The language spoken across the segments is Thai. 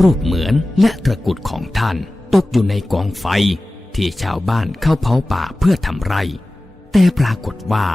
รูปเหมือนและตะกุดของท่านตกอยู่ในกองไฟ ที่ชาวบ้านเข้าเผาป่าเพื่อทำไร แต่ปรากฏว่า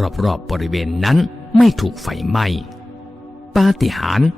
รอบๆบบริเวณนั้นไม่ถูกไฟไหม้ปาฏิหาริย์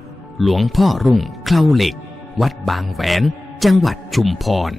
หลวงพ่อรุ่งเคล้าเหล็ก วัดบางแหวน จังหวัดชุมพร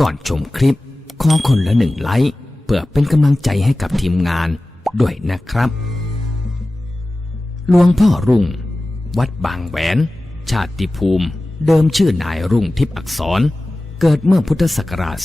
ก่อนชมคลิป ขอคนละหนึ่งไลค์เพื่อเป็นกำลังใจให้กับทีมงานด้วยนะครับ หลวงพ่อรุ่ง วัดบางแหวน ชาติภูมิ เดิมชื่อนายรุ่งทิพย์อักษร เกิดเมื่อพุทธศักราช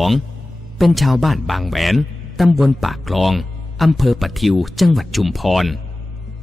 2402 เป็นชาวบ้านบางแหวน ตำบลปากคลอง อำเภอปะทิว จังหวัดชุมพร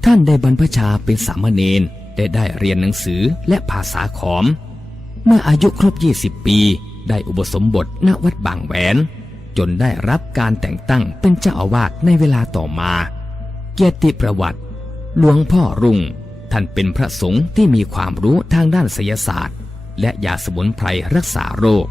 ท่านได้บรรพชาเป็นสามเณรได้ได้เรียนหนังสือและภาษาขอม เมื่ออายุครบ 20 ปี ได้อุปสมบทณวัดบางแหวน จนได้รับการแต่งตั้งเป็นเจ้าอาวาสในเวลาต่อมา เกียรติประวัติ หลวงพ่อรุ่ง ท่านเป็นพระสงฆ์ที่มีความรู้ทางด้านไสยศาสตร์ และยาสมุนไพรรักษาโรค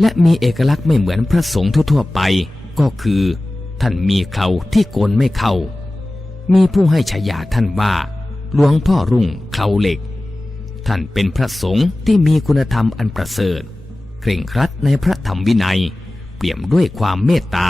และมีเอกลักษณ์ไม่เหมือนพระสงฆ์ทั่วๆไป ก็คือ ท่านมีเคราที่โกนไม่เข้า มีผู้ให้ฉายาท่านว่าหลวงพ่อรุ่งเคราเหล็ก ท่านเป็นพระสงฆ์ที่มีคุณธรรมอันประเสริฐเคร่งครัดในพระธรรมวินัย เปี่ยมด้วยความเมตตา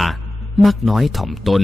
มักน้อยถ่อมตน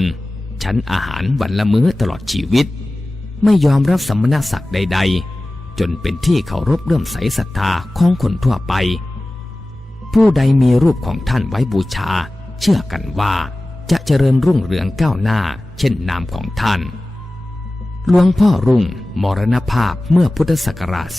ชั้นอาหารวันละมื้อตลอดชีวิต ไม่ยอมรับสมณศักดิ์ใด ๆ จนเป็นที่เคารพเลื่อมใสศรัทธาของคนทั่วไป ผู้ใดมีรูปของท่านไว้บูชา เชื่อกันว่าจะเจริญรุ่งเรืองก้าวหน้า เช่นนามของท่านหลวงพ่อรุ่งมรณภาพเมื่อพุทธศักราช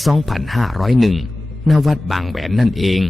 2501 ณ วัดบางแหวนนั่นเอง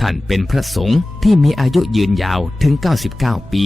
ท่านเป็นพระสงฆ์ที่มีอายุยืนยาวถึง 99 ปี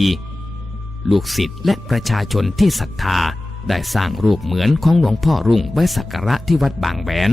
ลูกศิษย์และประชาชนที่ศรัทธา ได้สร้างรูปเหมือนของหลวงพ่อรุ่งไว้สักการะที่วัดบางแหวน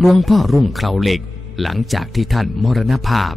หลวงพ่อรุ่งเคลาเหล็ก หลังจากที่ท่านมรณภาพ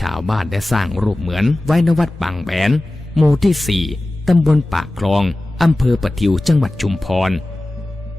ชาวบ้านได้สร้างรูปเหมือนไว้ณวัดบางแหวนหมู่ที่สี่ตำบลปากคลองอำเภอปะทิวจังหวัดชุมพร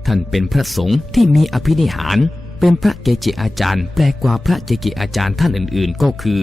ท่านเป็นพระสงฆ์ที่มีอภินิหาร เป็นพระเกจิอาจารย์ แปลกว่าพระเกจิอาจารย์ท่านอื่นๆ ก็คือ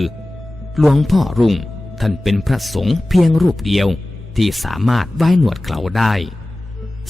หลวงพ่อรุ่ง ท่านเป็นพระสงฆ์เพียงรูปเดียวที่สามารถไว้หนวดเคราได้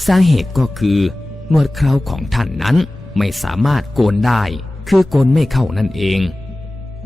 สาเหตุก็คือ นวดเคราของท่านนั้นไม่สามารถโกนได้ คือโกนไม่เข้านั่นเอง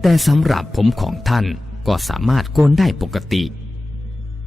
แต่สำหรับผมของท่านก็สามารถโกนได้ปกติ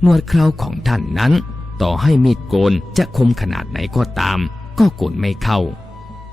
นวดเคราของท่านนั้น ต่อให้มีดโกนจะคมขนาดไหนก็ตาม ก็โกนไม่เข้า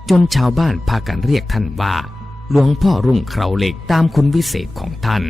จนชาวบ้านพากันเรียกท่านว่า หลวงพ่อรุ่งเคราเหล็กตามคุณวิเศษของท่าน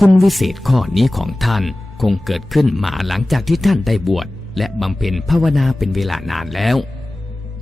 คุณวิเศษข้อนี้ของท่านคงเกิดขึ้นมาหลังจากที่ท่านได้บวช และบำเพ็ญภาวนาเป็นเวลานานแล้ว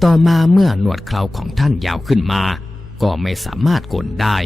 ต่อมาเมื่อหนวดเคราของท่านยาวขึ้นมา ก็ไม่สามารถโกนได้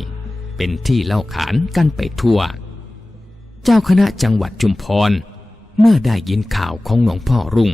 เป็นที่เล่าขานกันไปทั่ว เจ้าคณะจังหวัดจุมพร เมื่อได้ยินข่าวของหลวงพ่อรุ่ง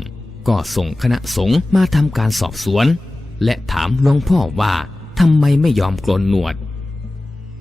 ก็ส่งคณะสงฆ์มาทำการสอบสวน และถามหลวงพ่อว่าทำไมไม่ยอมโกนหนวด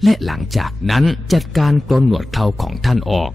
และหลังจากนั้นจัดการโกนหนวดเคราของท่านออก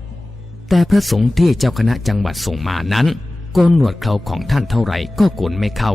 แต่พระสงฆ์ที่เจ้าคณะจังหวัดส่งมานั้น โกนหนวดเคราของท่านเท่าไหร่ก็โกนไม่เข้า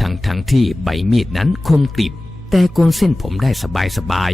ทั้งทั้งที่ใบมีดนั้นคมกริบ แต่โกนเส้นผมได้สบายสบาย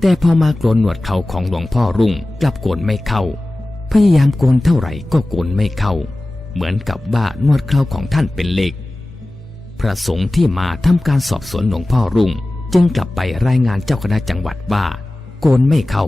แต่พอมาโกนหนวดเขาของหลวงพ่อรุ่งกลับโกนไม่เข้า พยายามโกนเท่าไหร่ก็โกนไม่เข้า เหมือนกับว่าหนวดเคราของท่านเป็นเหล็ก พระสงฆ์ที่มาทำการสอบสวนหลวงพ่อรุ่ง จึงกลับไปรายงานเจ้าคณะจังหวัดว่า โกนไม่เข้า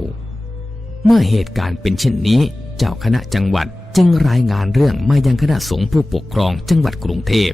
เมื่อเหตุการณ์เป็นเช่นนี้ เจ้าคณะจังหวัด จึงรายงานเรื่องมายังคณะสงฆ์ผู้ปกครองจังหวัดกรุงเทพ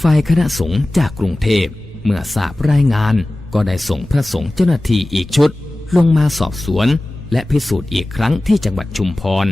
ฝ่ายคณะสงฆ์จากกรุงเทพเมื่อทราบรายงานก็ได้ส่งพระสงฆ์เจ้าหน้าที่อีกชุด ลงมาสอบสวน และพิสูจน์อีกครั้งที่จังหวัดชุมพร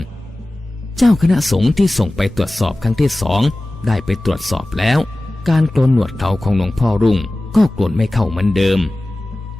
เจ้าคณะสงฆ์ที่ส่งไปตรวจสอบครั้งที่สองได้ไปตรวจสอบแล้ว การโกนหนวดเขาของหลวงพ่อรุ่ง ก็โกนไม่เข้าเหมือนเดิม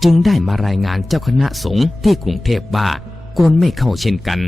จึงได้มารายงานเจ้าคณะสงฆ์ที่กรุงเทพว่าโกนไม่เข้าเช่นกัน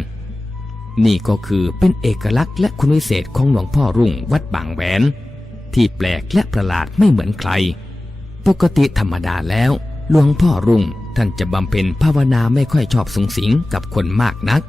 นี่ก็คือเป็นเอกลักษณ์และคุณวิเศษของหลวงพ่อรุ่งวัดบางแหวน ที่แปลกและประหลาดไม่เหมือนใคร ปกติธรรมดาแล้ว หลวงพ่อรุ่งท่านจะบำเพ็ญภาวนาไม่ค่อยชอบสุงสิงกับคนมากนัก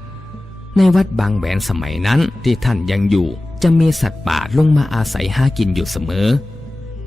ในวัดบางแหวนสมัยนั้นที่ท่านยังอยู่จะมีสัตว์ป่าลงมาอาศัยหากินอยู่เสมอ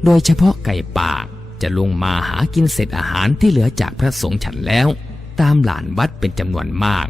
โดยเฉพาะไก่ป่าจะลงมาหากินเศษอาหารที่เหลือจากพระสงฆ์ฉันแล้ว ตามหลานวัดเป็นจำนวนมาก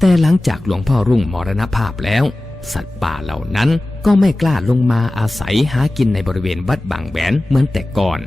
แต่หลังจากหลวงพ่อรุ่งมรณภาพแล้ว สัตว์ป่าเหล่านั้นก็ไม่กล้าลงมาอาศัยหากินในบริเวณวัดบางแหวนเหมือนแต่ก่อน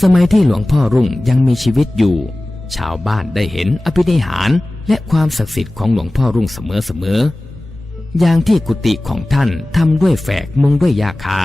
สมัยที่หลวงพ่อรุ่งยังมีชีวิตอยู่ ชาวบ้านได้เห็นอภินิหารและความศักดิ์สิทธิ์ของหลวงพ่อรุ่งเสมอๆอย่างที่กุฏิของท่านทำด้วยแฝกมุงด้วยยาคา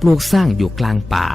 ปลูกสร้างอยู่กลางป่า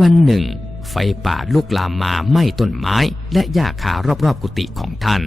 วันหนึ่ง ไฟป่าลุกลามมาไหม้ต้นไม้และหญ้าคารอบๆกุฏิของท่าน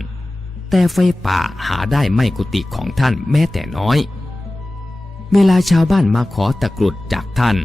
แต่ไฟป่าหาได้ไม้กุฏิของท่านแม้แต่น้อย เวลาชาวบ้านมาขอตะกรุดจากท่าน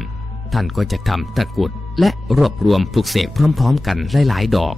ท่านก็จะทำตะกรุดและรวบรวมปลุกเสกพร้อมๆ กันหลายๆ ดอก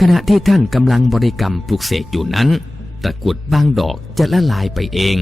ขณะที่ท่านกำลังบริกรรมปลุกเสกอยู่นั้น ตะกรุดบางดอกจะละลายไปเอง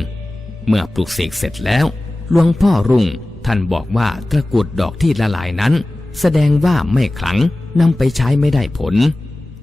เมื่อปลุกเสกเสร็จแล้วหลวงพ่อรุ่งท่านบอกว่าตะกรุดดอกที่ละลายนั้น แสดงว่าไม่ขลังนำไปใช้ไม่ได้ผล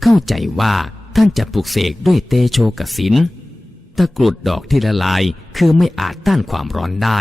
เข้าใจว่า ท่านจะปลุกเสกด้วยเตโชกสินตะกรุดดอกที่ละลายคือไม่อาจต้านความร้อนได้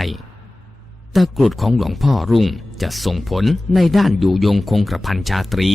ตะกรุดของหลวงพ่อรุ่งจะส่งผลในด้านอยู่ยงคงกระพันชาตรี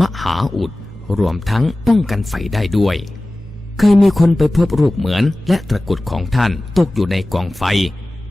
มหาอุด รวมทั้งป้องกันไฟได้ด้วย เคยมีคนไปพบรูปเหมือนและตะกรุดของท่านตกอยู่ในกองไฟ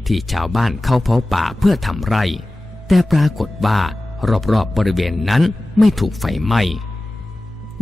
ที่ชาวบ้านเข้าเผาป่าเพื่อทำไร่ แต่ปรากฏว่ารอบๆบบริเวณนั้นไม่ถูกไฟไหม้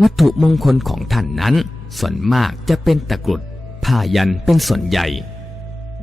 วัตถุมงคลของท่านนั้น ส่วนมากจะเป็นตะกรุดผ้ายันเป็นส่วนใหญ่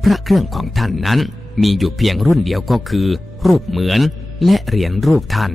พระเครื่องของท่านนั้นมีอยู่เพียงรุ่นเดียวก็คือ รูปเหมือนและเหรียญรูปท่าน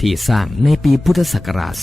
ที่สร้างในปีพุทธศักราช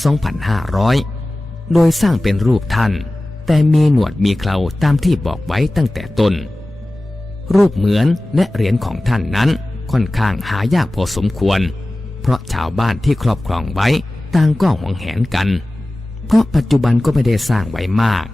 2500 โดยสร้างเป็นรูปท่าน แต่มีหนวดมีเคราตามที่บอกไว้ตั้งแต่ต้น รูปเหมือนและเหรียญของท่านนั้นค่อนข้างหายากพอสมควร เพราะชาวบ้านที่ครอบครองไว้ต่างก็หวงแหนกัน เพราะปัจจุบันก็ไม่ได้สร้างไว้มาก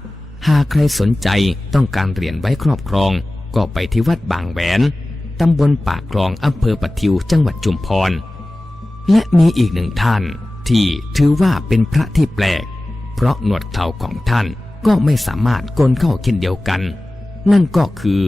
หากใครสนใจต้องการเหรียญไว้ครอบครอง ก็ไปที่วัดบางแหวน ตำบลปากคลองอำเภอปะทิวจังหวัดจุมพร และมีอีกหนึ่งท่านที่ถือว่าเป็นพระที่แปลก เพราะหนวดเขาของท่านก็ไม่สามารถโกนเข้าเช่นเดียวกัน นั่นก็คือ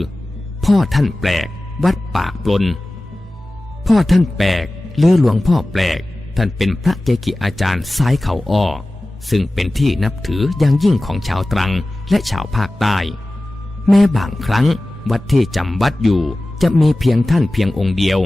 พ่อท่านแปลก วัดปากปลน พ่อท่านแปลกหรือหลวงพ่อแปลก ท่านเป็นพระเกจิอาจารย์สายเขาอ้อ ซึ่งเป็นที่นับถืออย่างยิ่งของชาวตรังและชาวภาคใต้ แม้บางครั้งวัดที่จำวัดอยู่จะมีเพียงท่านเพียงองค์เดียว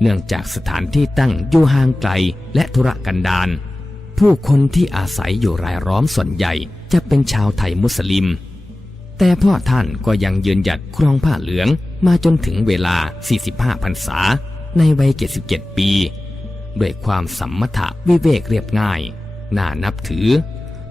เนื่องจากสถานที่ตั้งอยู่ห่างไกลและธุรกันดารผู้คนที่อาศัยอยู่รายล้อมส่วนใหญ่จะเป็นชาวไทยมุสลิม แต่พ่อท่านก็ยังยืนหยัดครองผ้าเหลืองมาจนถึงเวลา 45พรรษา ในวัย 77 ปี ด้วยความสัมมถะวิเวกเรียบง่าย น่านับถือ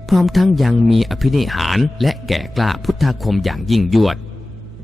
พร้อมทั้งยังมีอภินิหารและแก่กล้าพุทธาคมอย่างยิ่งยวด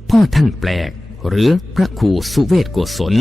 พ่อท่านแปลก หรือพระครูสุเวศโกศล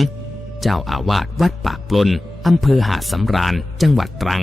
เจ้าอาวาสวัดปากปลนอำเภอหาดสำราญจังหวัดตรัง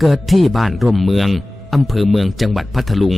เกิดที่บ้านร่มเมืองอำเภอเมืองจังหวัดพัทลุง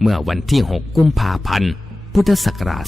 เมื่อวันที่ 6 กุมภาพันธ์ พุทธศักราช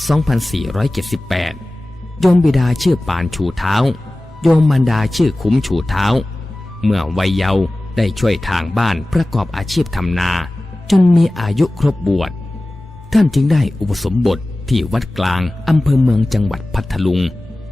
2478 โยมบิดาชื่อปานชูเท้า โยมมารดาชื่อคุ้มชูเท้า เมื่อวัยเยาว์ได้ช่วยทางบ้านประกอบอาชีพทำนา จนมีอายุครบบวช ท่านจึงได้อุปสมบทที่วัดกลางอำเภอเมืองจังหวัดพัทลุง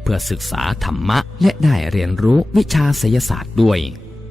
เพื่อศึกษาธรรมะและได้เรียนรู้วิชาไสยศาสตร์ด้วย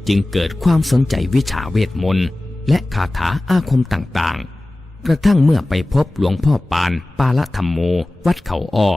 จึงเกิดความสนใจวิชาเวทมนต์และคาถาอาคมต่างๆ กระทั่งเมื่อไปพบหลวงพ่อปาน ปาละธรรมโม วัดเขาอ้อ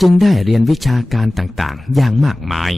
จึงได้เรียนวิชาการต่างๆ อย่างมากมาย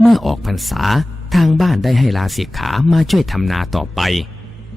เมื่อออกพรรษา ทางบ้านได้ให้ลาสิกขามาช่วยทำนาต่อไป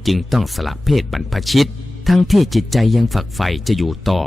จึงต้องสละเพศบรรพชิต ทั้งที่จิตใจยังฝักใฝ่จะอยู่ต่อ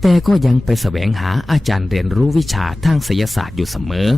แต่ก็ยังไปแสวงหาอาจารย์เรียนรู้วิชาทางไสยศาสตร์อยู่เสมอ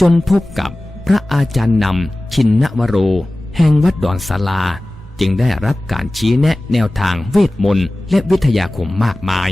จนพบกับพระอาจารย์นำชินนวโร แห่งวัดดอนศาลา จึงได้รับการชี้แนะแนวทางเวทมนต์และวิทยาคมมากมาย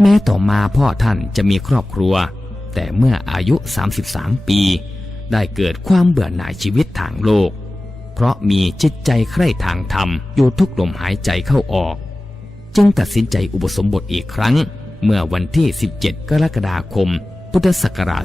แม้ต่อมาพ่อท่านจะมีครอบครัว แต่เมื่ออายุ 33 ปี ได้เกิดความเบื่อหน่ายชีวิตทางโลก เพราะมีจิตใจใคร่ทางธรรมอยู่ทุกลมหายใจเข้าออก จึงตัดสินใจอุปสมบทอีกครั้ง เมื่อวันที่ 17 กรกฎาคม พุทธศักราช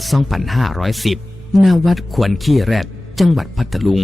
2510 ณ วัดขวนขี้แรด จังหวัดพัทลุง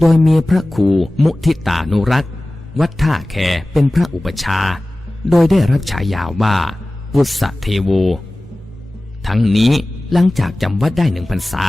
โดยมีพระครูมุทิตานุรักษ์วัดท่าแคเป็นพระอุปชา โดยได้รับฉายาว่าปุษเทโว ทั้งนี้หลังจากจำวัดได้หนึ่งพรรษา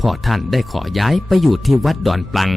พ่อท่านได้ขอย้ายไปอยู่ที่วัดดอนปลัง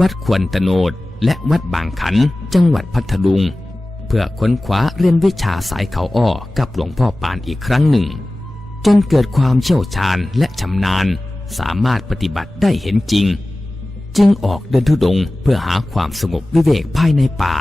วัดควนตโนด และวัดบางขัน จังหวัดพัทลุง เพื่อค้นคว้าเรียนวิชาสายเขาอ้อกับหลวงพ่อปานอีกครั้งหนึ่ง จนเกิดความเชี่ยวชาญและชำนาญ สามารถปฏิบัติได้เห็นจริง จึงออกเดินทุดงเพื่อหาความสงบวิเวกภายในป่า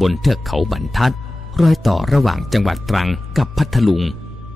บนเทือกเขาบรรทัด รอยต่อระหว่างจังหวัดตรังกับพัทลุง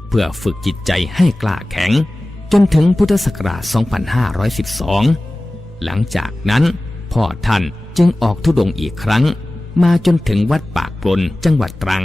เพื่อฝึกจิตใจให้กล้าแข็ง จนถึงพุทธศักราช 2512 หลังจากนั้นพ่อท่านจึงออกทุดงอีกครั้ง มาจนถึงวัดปากปลนจังหวัดตรัง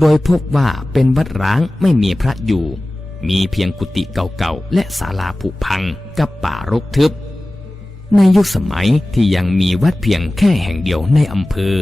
โดยพบว่าเป็นวัดร้างไม่มีพระอยู่ มีเพียงกุฏิเก่าๆ และศาลาผุพังกับป่ารกทึบ ในยุคสมัยที่ยังมีวัดเพียงแค่แห่งเดียวในอำเภอ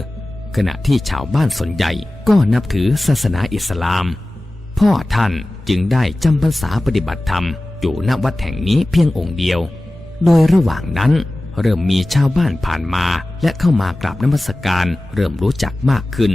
ขณะที่ชาวบ้านส่วนใหญ่ก็นับถือศาสนาอิสลาม พ่อท่านจึงได้จำพรรษาปฏิบัติธรรม อยู่ณวัดแห่งนี้เพียงองค์เดียว โดยระหว่างนั้น เริ่มมีชาวบ้านผ่านมาและเข้ามากราบนมัสการเริ่มรู้จักมากขึ้น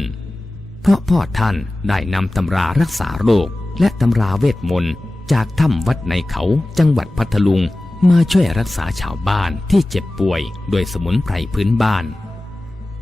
เพราะพ่อท่านได้นำตำรารักษาโรคและตำราเวทมนต์จากถ้ำวัดในเขาจังหวัดพัทลุงมาช่วยรักษาชาวบ้านที่เจ็บป่วยโดยสมุนไพรพื้นบ้าน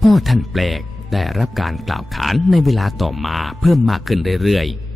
พ่อท่านแปลกได้รับการกล่าวขานในเวลาต่อมาเพิ่มมากขึ้นเรื่อยๆ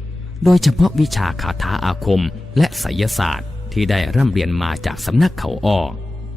โดยเฉพาะวิชาคาถาอาคมและไสยศาสตร์ที่ได้ร่ำเรียนมาจากสำนักเขาอ้อ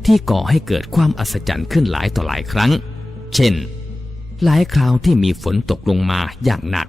ที่ก่อให้เกิดความอัศจรรย์ขึ้นหลายต่อหลายครั้ง เช่น หลายคราวที่มีฝนตกลงมาอย่างหนัก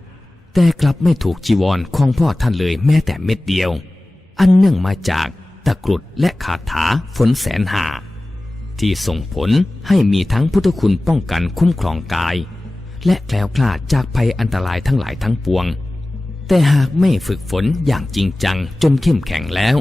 แต่กลับไม่ถูกจีวรของพ่อท่านเลยแม้แต่เม็ดเดียว อันเนื่องมาจากตะกรุดและคาถาฝนแสนหา ที่ส่งผลให้มีทั้งพุทธคุณป้องกันคุ้มครองกาย และแคล้วคลาดจากภัยอันตรายทั้งหลายทั้งปวง แต่หากไม่ฝึกฝนอย่างจริงจังจนเข้มแข็งแล้ว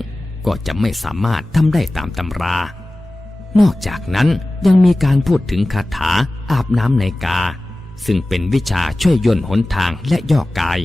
ก็จะไม่สามารถทำได้ตามตำรา นอกจากนั้นยังมีการพูดถึงคาถาอาบน้ำในกา ซึ่งเป็นวิชาช่วยย่นหนทางและย่อกาย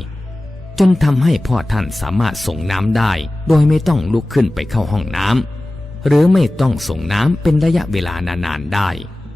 จนทำให้พ่อท่านสามารถส่งน้ำได้ โดยไม่ต้องลุกขึ้นไปเข้าห้องน้ำหรือไม่ต้องส่งน้ำเป็นระยะเวลานานๆได้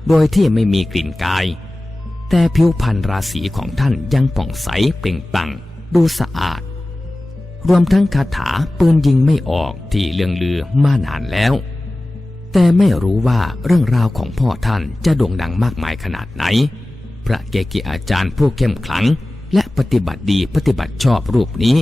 โดยที่ไม่มีกลิ่นกาย แต่ผิวพรรณราศีของท่านยังผ่องใสเปล่งปลั่ง ดูสะอาด รวมทั้งคาถาปืนยิงไม่ออกที่เลื่องลือมานานแล้ว แต่ไม่รู้ว่าเรื่องราวของพ่อท่านจะโด่งดังมากมายขนาดไหน พระเกกิอาจารย์ผู้เข้มขลัง และปฏิบัติดีปฏิบัติชอบรูปนี้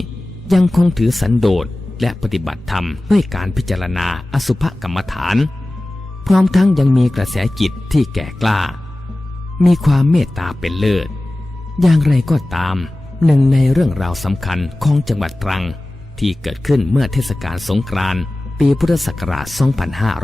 ยังคงถือสันโดษและปฏิบัติธรรมด้วยการพิจารณาอสุภกรรมฐาน พร้อมทั้งยังมีกระแสจิตที่แก่กล้า มีความเมตตาเป็นเลิศ อย่างไรก็ตาม หนึ่งในเรื่องราวสำคัญของจังหวัดตรัง ที่เกิดขึ้นเมื่อเทศกาลสงกรานต์ปีพุทธศักราช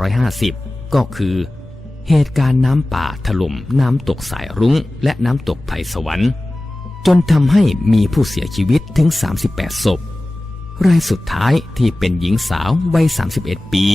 2550 ก็คือ เหตุการณ์น้ำป่าถล่มน้ำตกสายรุ้ง และน้ำตกไผ่สวรรค์ จนทำให้มีผู้เสียชีวิตถึง 38 ศพ รายสุดท้ายที่เป็นหญิงสาววัย 31 ปี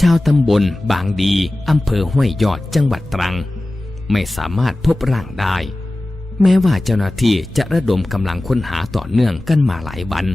ชาวตำบลบางดีอำเภอห้วยยอดจังหวัดตรัง ไม่สามารถพบร่างได้ แม้ว่าเจ้าหน้าที่จะระดมกำลังค้นหาต่อเนื่องกันมาหลายวัน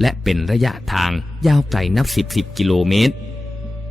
และเป็นระยะทางยาวไกลนับสิบสิบกิโลเมตร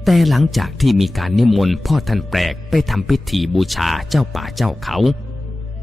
แต่หลังจากที่มีการนิมนต์พ่อท่านแปลกไปทำพิธีบูชาเจ้าป่าเจ้าเขา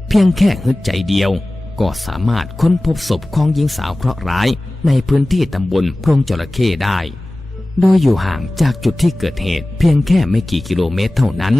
เพียงแค่ฮึดใจเดียวก็สามารถค้นพบศพของหญิงสาวเคราะห์ร้ายในพื้นที่ตำบลพรงจระเข้ได้ โดยอยู่ห่างจากจุดที่เกิดเหตุเพียงแค่ไม่กี่กิโลเมตรเท่านั้น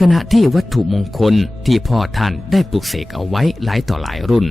ขณะที่วัตถุมงคลที่พ่อท่านได้ปลูกเสกเอาไว้หลายต่อหลายรุ่น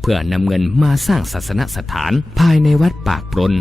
เพื่อนำเงินมาสร้างศาสนสถานภายในวัดปากปรน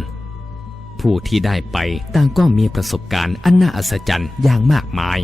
ผู้ที่ได้ไปต่างก็มีประสบการณ์อันน่าอัศจรรย์อย่างมากมาย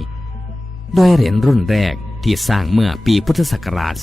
โดยเหรียญรุ่นแรกที่สร้างเมื่อปีพุทธศักราช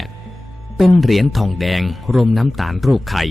2538 เป็นเหรียญทองแดงรมน้ำตาลรูปไข่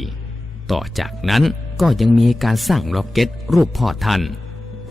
ต่อจากนั้นก็ยังมีการสร้างล็อกเก็ตรูปพ่อท่าน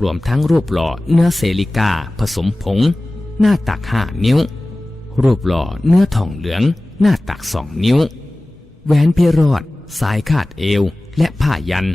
รวมทั้งรูปหล่อเนื้อเซลิกาผสมผง หน้าตักห้านิ้ว รูปหล่อเนื้อทองเหลือง หน้าตักสองนิ้ว แหวนเพรอด สายคาดเอว และผ้ายัน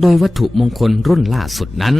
โดยวัตถุมงคลรุ่นล่าสุดนั้น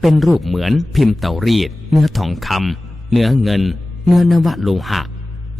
เป็นรูปเหมือนพิมพ์เตารีด เนื้อทองคำเนื้อเงิน เนื้อนวโลหะ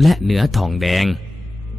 และเนื้อทองแดง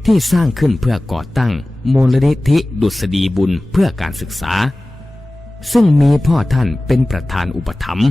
ที่สร้างขึ้นเพื่อก่อตั้งมูลนิธิดุษฎีบุญเพื่อการศึกษา ซึ่งมีพ่อท่านเป็นประธานอุปถัมภ์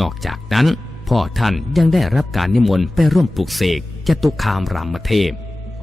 นอกจากนั้น พ่อท่านยังได้รับการนิมนต์ไปร่วมปลูกเสกจตุคามรามเทพ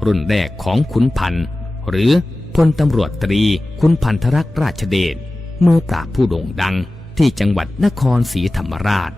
รุ่นแรกของขุนพันธ์หรือพลตำรวจตรีขุนพันธรักษ์ราชเดชเมื่อปราบผู้โด่งดังที่จังหวัดนครศรีธรรมราช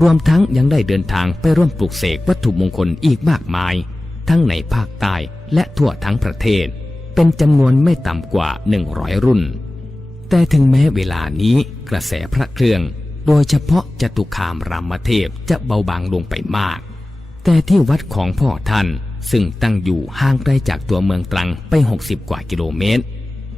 รวมทั้งยังได้เดินทางไปร่วมปลูกเสกวัตถุมงคลอีกมากมาย ทั้งในภาคใต้และทั่วทั้งประเทศ เป็นจำนวนไม่ต่ำกว่า 100 รุ่น แต่ถึงแม้เวลานี้กระแสพระเครื่อง โดยเฉพาะจตุคามรามเทพจะเบาบางลงไปมาก แต่ที่วัดของพ่อท่านซึ่งตั้งอยู่ห่างไกลจากตัวเมืองตรังไป 60 กว่ากิโลเมตร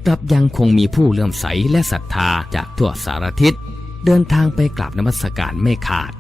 กลับยังคงมีผู้เลื่อมใสและศรัทธาจากทั่วสารทิศ เดินทางไปกราบนมัสการไม่ขาด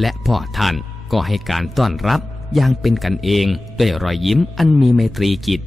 และพ่อท่านก็ให้การต้อนรับอย่างเป็นกันเองด้วยรอยยิ้มอันมีไมตรีจิต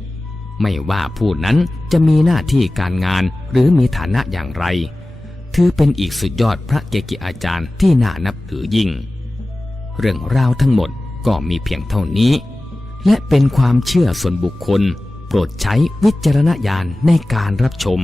ไม่ว่าผู้นั้นจะมีหน้าที่การงานหรือมีฐานะอย่างไร ถือเป็นอีกสุดยอดพระเกจิอาจารย์ที่น่านับถือยิ่ง เรื่องราวทั้งหมดก็มีเพียงเท่านี้ และเป็นความเชื่อส่วนบุคคล โปรดใช้วิจารณญาณในการรับชม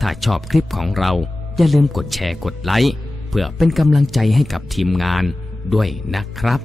ถ้าชอบคลิปของเราอย่าลืมกดแชร์กดไลค์เพื่อเป็นกำลังใจให้กับทีมงานด้วยนะครับ